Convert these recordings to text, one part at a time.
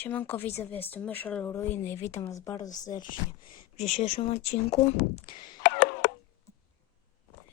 Siemanko widzowie, jestem Myszel Ruiny i witam was bardzo serdecznie w dzisiejszym odcinku.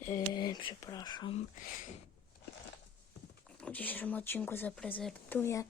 Yy, przepraszam. W dzisiejszym odcinku zaprezentuję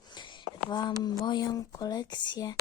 wam moją kolekcję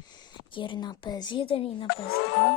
gier na PS1 i na PS2.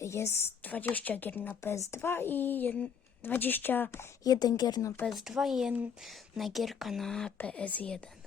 Jest 20 gier na PS2 i jed- 21 gier na PS2 i jedna gierka na PS1.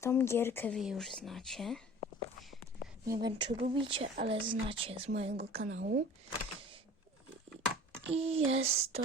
Tą gierkę wy już znacie. Nie wiem, czy lubicie, ale znacie z mojego kanału. I jest to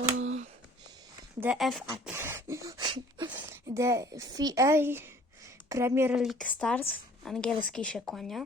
DFA. DFA Premier League Stars. Angielski się kłania.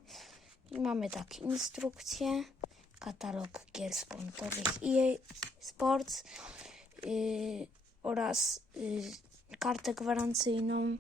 I mamy tak, instrukcję, katalog gier sportowych EA Sports yy, oraz yy, kartę gwarancyjną.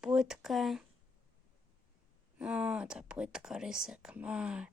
Płytkę. No, ta płytka rysek ma.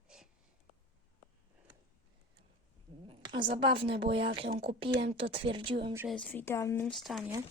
A zabawne, bo jak ją kupiłem, to twierdziłem, że jest w idealnym stanie.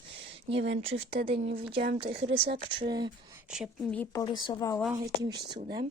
Nie wiem, czy wtedy nie widziałem tych rysek, czy się mi porysowała jakimś cudem.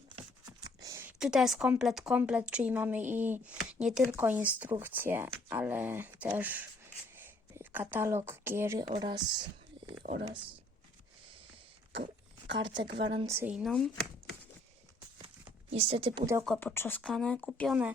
Tutaj jest komplet, komplet, czyli mamy i nie tylko instrukcje, ale też katalog gier oraz, oraz kartę gwarancyjną. Niestety pudełko potrzaskane, kupione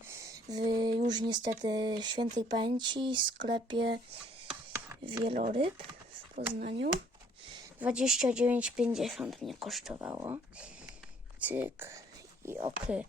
w już niestety świętej pamięci sklepie Wieloryb w Poznaniu. 29,50 mnie kosztowało. Cyk i oky.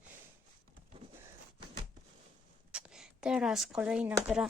Teraz kolejna gra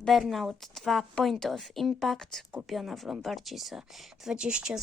Burnout 2 Point of Impact kupiona w Lombardii za 20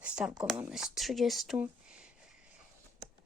Stargowane z 30.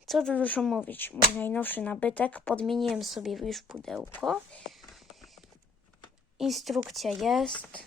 Co tu dużo mówić? Mój najnowszy nabytek. Podmieniłem sobie już pudełko. Instrukcja jest.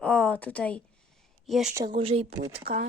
O, tutaj jeszcze gorzej płytka,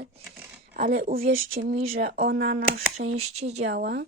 ale uwierzcie mi, że ona na szczęście działa.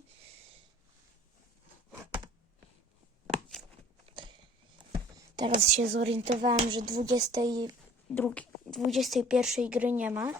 Teraz się zorientowałam, że 22, 21 gry nie ma.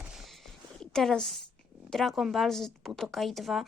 I teraz Dragon Ball Z Budokai 2,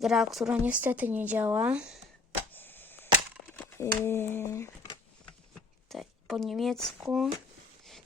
gra, która niestety nie działa. Yy, tutaj po niemiecku.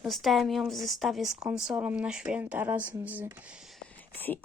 Dostałem ją w zestawie z konsolą na święta razem z,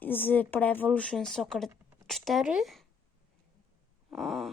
z Pro Evolution Soccer 4. O.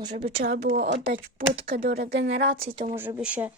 Może by trzeba było oddać płytkę do regeneracji, to może by się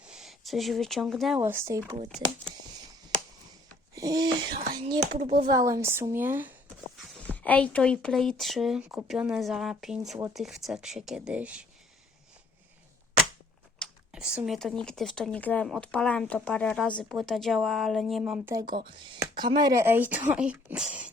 coś wyciągnęło z tej płyty. Nie próbowałem w sumie. Ej, to i Play 3 kupione za 5 zł w Ceksie kiedyś. W sumie to nigdy w to nie grałem. Odpalałem to parę razy, płyta działa, ale nie mam tego. Kamery ej to i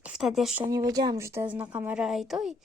wtedy jeszcze nie wiedziałam, że to jest na kamerę ej to i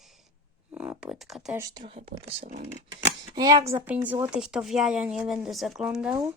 no, płytka też trochę porysowana. A jak za 5 zł to w jaja nie będę zaglądał.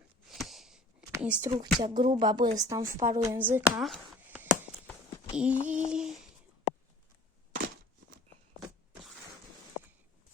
Instrukcja gruba, bo jest tam w paru językach. I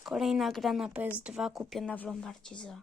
kolejna gra na PS2 kupiona w Lombardii za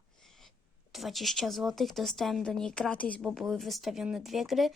20 zł. Dostałem do niej gratis, bo były wystawione dwie gry.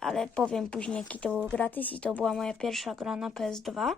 Ale powiem później, jaki to był gratis. I to była moja pierwsza gra na PS2.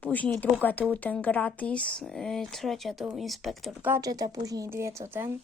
Później druga to był ten gratis. Yy, trzecia to był Inspektor Gadget, a później dwie to ten.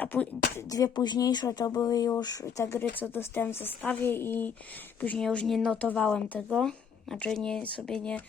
A dwie późniejsze to były już te gry, co dostałem w zestawie i później już nie notowałem tego. Znaczy nie sobie nie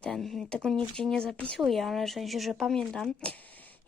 ten, tego nigdzie nie zapisuję, ale w sensie, że pamiętam.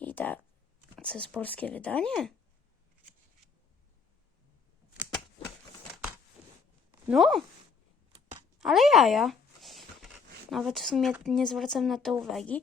I tak, co jest polskie wydanie? No, ale jaja. Nawet w sumie nie zwracam na to uwagi.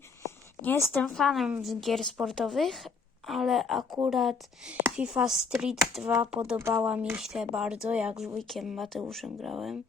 Nie jestem fanem gier sportowych, ale akurat FIFA Street 2 podobała mi się bardzo, jak z wujkiem Mateuszem grałem.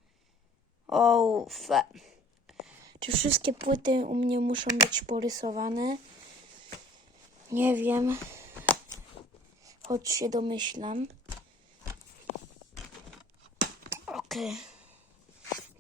O, fe. Czy wszystkie płyty u mnie muszą być porysowane? Nie wiem. Choć się domyślam. Okej.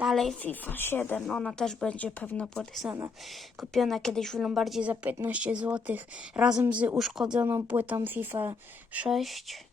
Dalej FIFA 7, ona też będzie pewno podpisana. Kupiona kiedyś w Lombardzie za 15 zł razem z uszkodzoną płytą FIFA 6.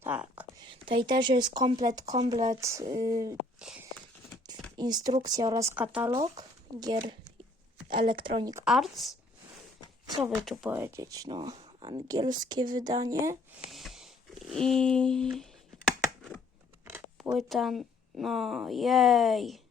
Tak. Tutaj też jest komplet, komplet y, instrukcja oraz katalog gier Electronic Arts. Co by tu powiedzieć? No, angielskie wydanie i płyta, no jej.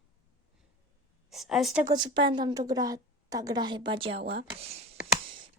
Ale z tego co pamiętam, to gra, ta gra chyba działa.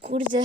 Kurde,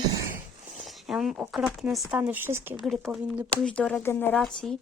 ja mam okropne stany. Wszystkie gry powinny pójść do regeneracji.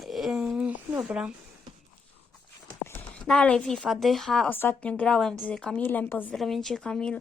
Yy, dobra. Dalej FIFA dycha. Ostatnio grałem z Kamilem. Pozdrawiam cię Kamil.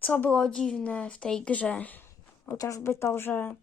Co było dziwne w tej grze? Chociażby to, że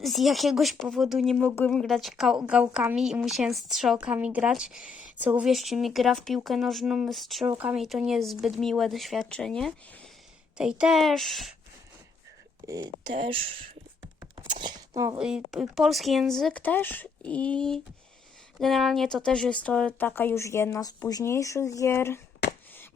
z jakiegoś powodu nie mogłem grać gał- gałkami i musiałem strzałkami grać. Co uwierzcie mi, gra w piłkę nożną strzałkami to nie jest zbyt miłe doświadczenie. Tej też, y, też, no, polski język też i generalnie to też jest to taka już jedna z późniejszych gier.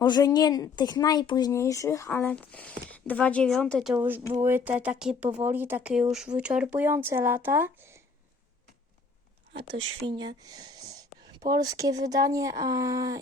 Może nie tych najpóźniejszych, ale dwa dziewiąte to już były te takie powoli, takie już wyczerpujące lata. A to świnie. Polskie wydanie, a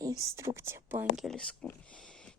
instrukcja po angielsku.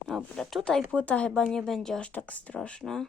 Dobra, tutaj płyta chyba nie będzie aż tak straszna.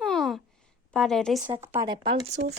O, parę rysek, parę palców.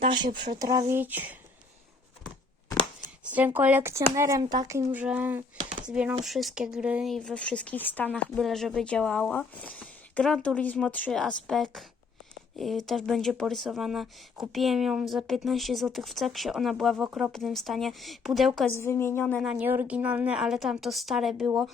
Da się przetrawić. Jestem kolekcjonerem takim, że zbieram wszystkie gry i we wszystkich stanach, byle żeby działała. Gran Turismo 3 Aspect y, też będzie porysowana. Kupiłem ją za 15 zł w Ceksie, ona była w okropnym stanie. Pudełko jest wymienione na nieoryginalne, ale tam to stare było.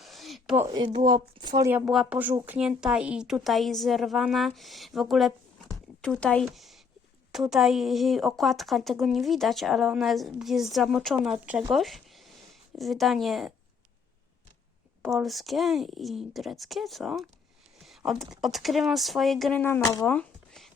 Po, y, było folia była pożółknięta i tutaj zerwana. W ogóle tutaj tutaj y, okładka tego nie widać, ale ona jest zamoczona od czegoś. Wydanie polskie i greckie, co? Od, odkrywam swoje gry na nowo.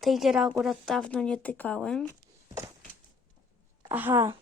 Tej gry akurat dawno nie tykałem. Aha.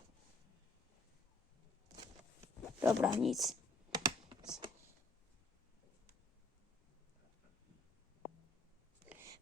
Dobra, nic.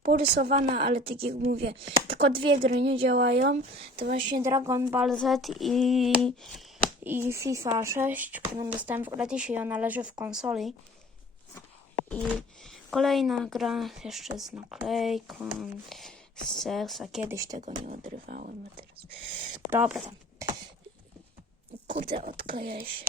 porysowana, ale tak jak mówię, tylko dwie gry nie działają. To właśnie Dragon Ball Z i, i FIFA 6, którą dostałem w gratisie i ona leży w konsoli. I kolejna gra jeszcze z naklejką, z seksa. Kiedyś tego nie odrywałem, a teraz... Dobra. Kurde, odkleja się.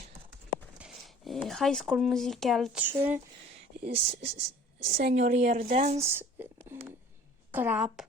Y, High School Musical 3, s- s- Senior Year Dance, krab.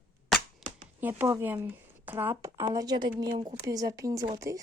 Nie powiem krab, ale dziadek mi ją kupił za 5 zł.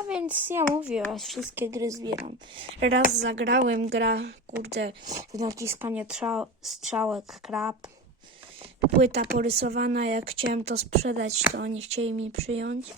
A więc ja mówię, wszystkie gry zbieram. Raz zagrałem gra, kurde, w naciskanie trza- strzałek krab. Płyta porysowana, jak chciałem to sprzedać, to nie chcieli mi przyjąć.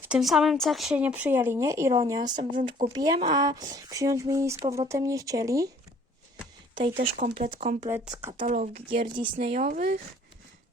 W tym samym cech się nie przyjęli, nie? Ironia. Stamtąd kupiłem, a przyjąć mi z powrotem nie chcieli. Tutaj też komplet, komplet katalog gier Disneyowych.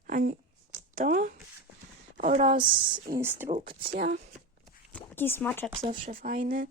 A to oraz instrukcja. Taki smaczek zawsze fajny.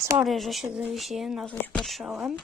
Sorry, że się zawiesiłem, na coś patrzałem.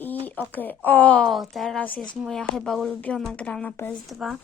I okej, o, teraz jest moja chyba ulubiona gra na PS2.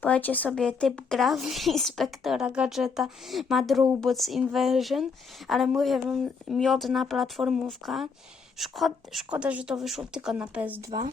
Powiecie sobie typ gra Inspektora Gadżeta Mad Robots Invasion, ale mówię wam, miodna platformówka. Szkoda, szkoda, że to wyszło tylko na PS2.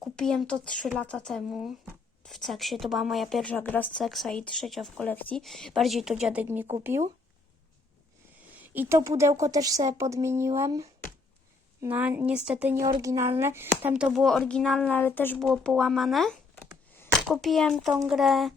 Kupiłem to 3 lata temu w Ceksie. To była moja pierwsza gra z Ceksa i trzecia w kolekcji. Bardziej to dziadek mi kupił. I to pudełko też sobie podmieniłem na niestety nieoryginalne. Tam to było oryginalne, ale też było połamane. Kupiłem tą grę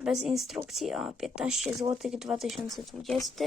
bez instrukcji, o 15 zł 2020,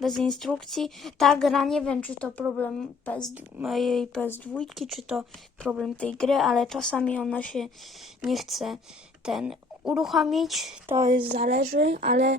bez instrukcji. Ta gra, nie wiem czy to problem PS, mojej PS2, czy to problem tej gry, ale czasami ona się nie chce ten uruchomić, to jest, zależy, ale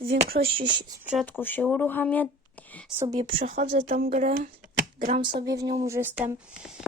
w większości przypadków się uruchamia. Sobie przechodzę tą grę, gram sobie w nią, już jestem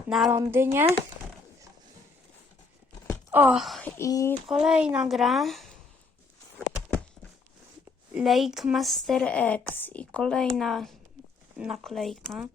na Londynie. O, i kolejna gra. Lake Master X i kolejna naklejka.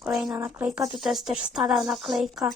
Kolejna naklejka, to jest też stara naklejka.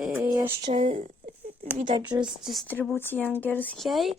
Yy, jeszcze widać, że z dystrybucji angielskiej.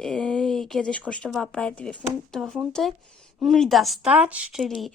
Yy, kiedyś kosztowała prawie 2 fun- dwa funty. Midas Touch, czyli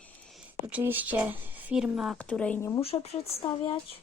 oczywiście firma, której nie muszę przedstawiać.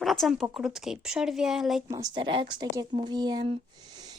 Wracam po krótkiej przerwie. Lake Master X, tak jak mówiłem.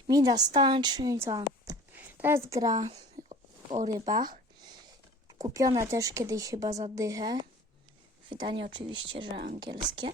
Midas Touch, czyli co? To jest gra o rybach. Kupione też kiedyś chyba za dychę. Wydanie oczywiście, że angielskie.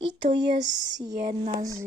I to jest jedna z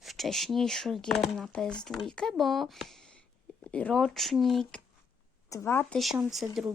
wcześniejszych gier na PS2, bo rocznik 2002.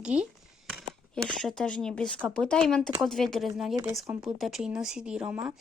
Jeszcze też niebieska płyta i mam tylko dwie gry na niebieską płytę, czyli na CD-ROMa.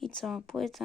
I co, płyta.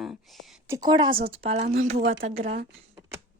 Tylko raz odpalana była ta gra.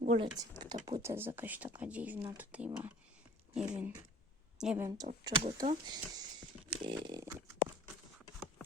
W ogóle ta płyta jest jakaś taka dziwna. Tutaj ma, nie wiem, nie wiem to od czego to. Yy,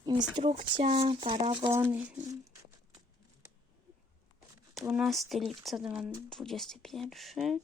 Instrukcja, paragon. 12 lipca 2021.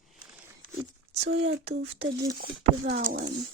I co ja tu wtedy kupowałem?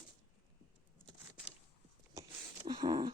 Aha.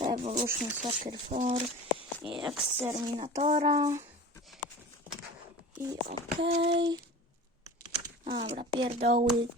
Evolution Soccer 4 i Exterminatora. I okej. Dobra, pierdoły.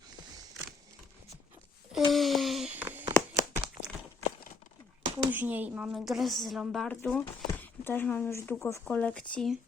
Później mamy grę z Lombardu. Też mam już długo w kolekcji.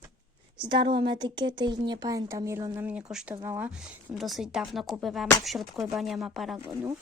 Zdarłem etykietę i nie pamiętam ile ona mnie kosztowała. Dosyć dawno kupowałam, a w środku chyba nie ma paragonu.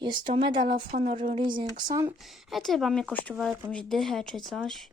Jest to Medal of Honor Rising Sun. A to chyba mnie kosztowało jakąś dychę czy coś.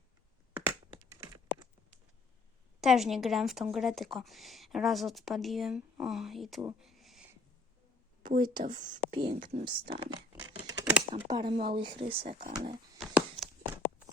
Też nie grałem w tą grę, tylko raz odpaliłem. O, i tu płyta w pięknym stanie. Jest tam parę małych rysek, ale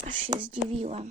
aż się zdziwiłam.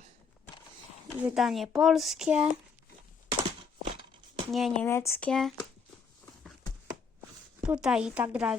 Wydanie polskie, nie niemieckie. Tutaj ta gra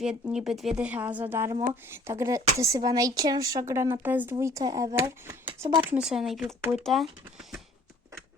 dwie, niby dwie dychy, a za darmo. Ta gra to jest chyba najcięższa gra na PS2 ever. Zobaczmy sobie najpierw płytę.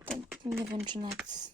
Tak, nie wiem, czy nawet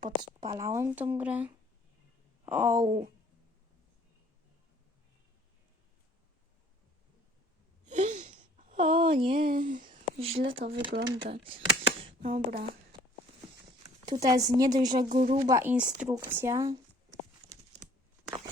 podpalałem tą grę. O. O nie, źle to wygląda. Dobra. Tutaj jest nie dość, że gruba instrukcja.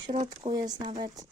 Środku jest nawet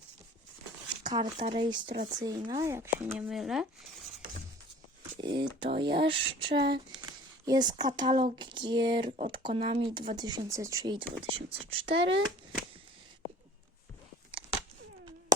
karta rejestracyjna, jak się nie mylę. I to jeszcze jest katalog gier od Konami 2003 i 2004.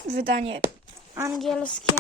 Wydanie angielskie.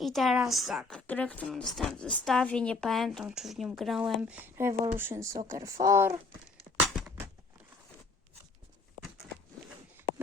I teraz tak, grę, którą dostałem w zestawie, nie pamiętam czy w nią grałem, Revolution Soccer 4.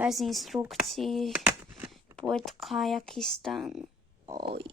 Bez instrukcji, płytka, jakiś stan. Oj.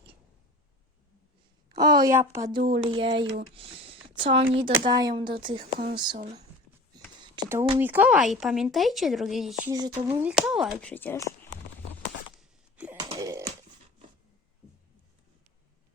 O, ja paduli, jeju. Co oni dodają do tych konsol? Czy to był Mikołaj? Pamiętajcie, drogie dzieci, że to był Mikołaj przecież.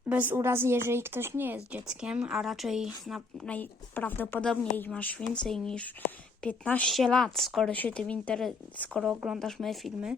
bez urazy, jeżeli ktoś nie jest dzieckiem, a raczej na, najprawdopodobniej masz więcej niż 15 lat, skoro się tym interes, skoro oglądasz moje filmy.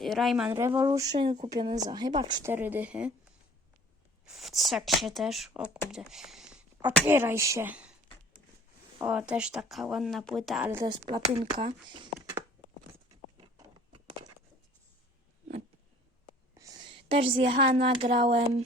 Rayman Revolution kupiony za chyba 4 dychy. W seksie też. O kurde. Otwieraj się. O, też taka ładna płyta, ale to jest platynka. Też zjechana grałem.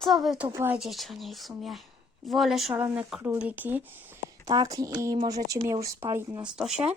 Co by tu powiedzieć o niej w sumie? Wolę szalone króliki. Tak, i możecie mnie już spalić na stosie.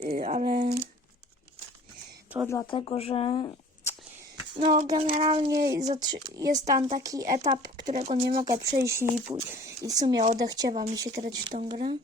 Y, Ale to dlatego, że no generalnie jest tam taki etap, którego nie mogę przejść i, i w sumie odechciewa mi się grać w tą grę.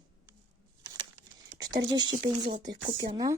45 zł kupiona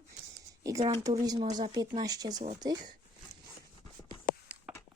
i Gran Turismo za 15 zł.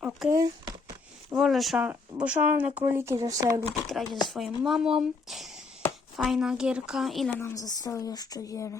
Ok. Wolę szal bo szalone króliki też sobie lubię grać ze swoją mamą. Fajna gierka. Ile nam zostało jeszcze gier?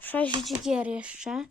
sześć gier jeszcze.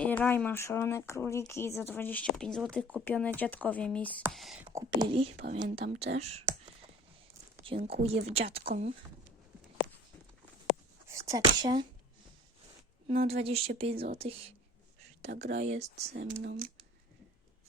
I Rajma, Szalone Króliki za 25 zł kupione dziadkowie mi kupili, pamiętam też. Dziękuję dziadkom. W cepsie. No 25 zł. Ta gra jest ze mną.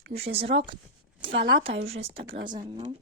Już jest rok, dwa lata już jest ta gra ze mną.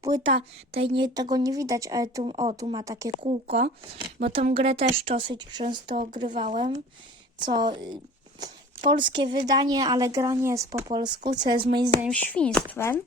Płyta, tej nie, tego nie widać, ale tu, o, tu ma takie kółko, bo tą grę też dosyć często ogrywałem, co y, polskie wydanie, ale gra nie jest po polsku, co jest moim zdaniem świństwem,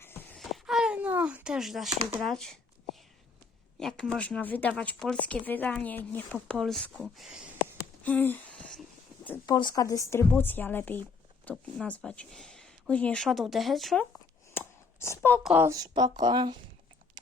ale no, też da się grać. Jak można wydawać polskie wydanie nie po polsku? Polska dystrybucja, lepiej to nazwać. Później Shadow the Hedgehog. Spoko, spoko.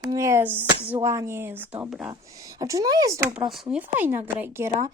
Nie jest zła, nie jest dobra. Znaczy, no jest dobra, w sumie fajna giera.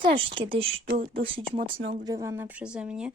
Też kiedyś do, dosyć mocno ogrywana przeze mnie.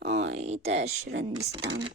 O i też średni stan.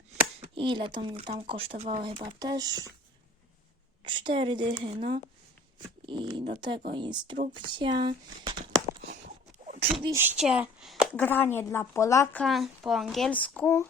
Ile to mnie tam kosztowało? Chyba też cztery dychy, no. I do tego instrukcja. Oczywiście granie dla Polaka po angielsku.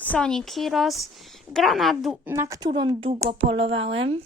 Sonic Heroes. Gra, na, na którą długo polowałem.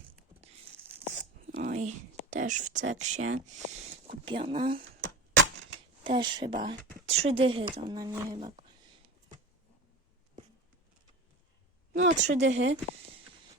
Oj, też w ceksie kupiona. Też chyba trzy dychy to na mnie chyba. No, trzy dychy.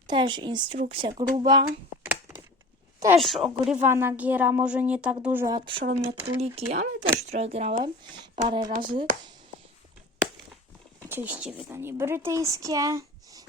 Też instrukcja gruba. Też ogrywana giera, może nie tak dużo jak Szalone Króliki, ale też trochę grałem parę razy. Oczywiście wydanie brytyjskie.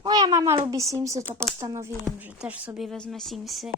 Moja mama lubi Simsy, to postanowiłem, że też sobie wezmę Simsy.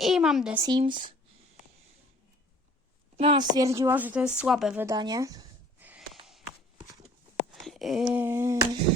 I mam The Sims. Mama stwierdziła, że to jest słabe wydanie. Yy...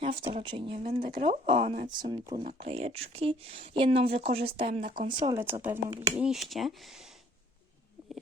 Ja w to raczej nie będę grał. O, nawet są tu naklejeczki. Jedną wykorzystałem na konsolę, co pewno widzieliście.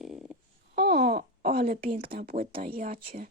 Yy, O, ale piękna płyta, jacie.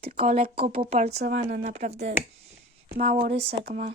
Tylko lekko popalcowana, naprawdę mało rysek ma.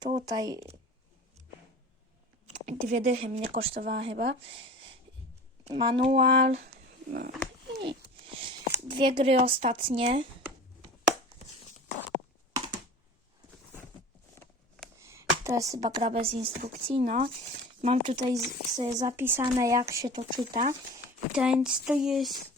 Tutaj dwie dychy mnie kosztowała chyba. Manual. No. Dwie gry ostatnie. Jest chyba gra bez instrukcji, no. Mam tutaj zapisane, jak się to czyta. Więc to jest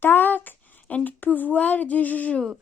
tak and pouvoir de jeu.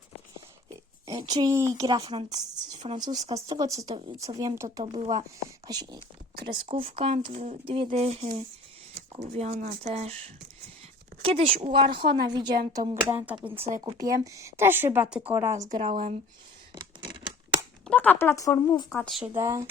E, Czyli gra franc- francuska. Z tego, co, to, co wiem, to to była jakaś kreskówka. dw- Dwie dychy. Kupiona też. Kiedyś u Archona widziałem tą grę, tak więc sobie kupiłem. Też chyba tylko raz grałem. Taka platformówka 3D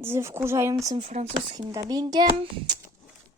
z wkurzającym francuskim dubbingiem.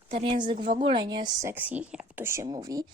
Ten język w ogóle nie jest sexy, jak to się mówi.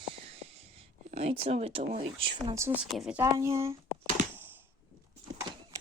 No i co by tu mówić? Francuskie wydanie.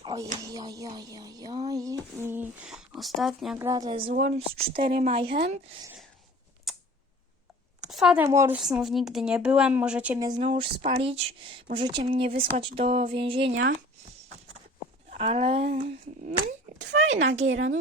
Ojej, ojej, ojej, ojej. I ostatnia gra to jest Worms 4 Mayhem. Fanem Wormsów nigdy nie byłem. Możecie mnie znowuż spalić. Możecie mnie wysłać do więzienia. Ale no, fajna giera. No.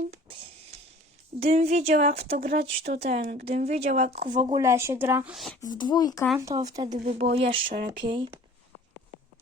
Gdybym wiedział, jak w to grać, to ten. Gdybym wiedział, jak w ogóle się gra w dwójkę, to wtedy by było jeszcze lepiej.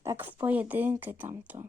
Tak w pojedynkę tamto.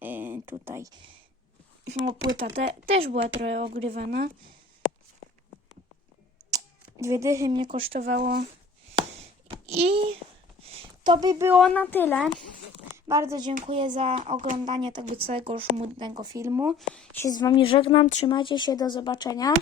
Yy, tutaj. No, płyta te, też była trochę ogrywana. Dwie dychy mnie kosztowało. I to by było na tyle. Bardzo dziękuję za oglądanie tego całego żmudnego filmu. Się z wami żegnam. Trzymajcie się. Do zobaczenia.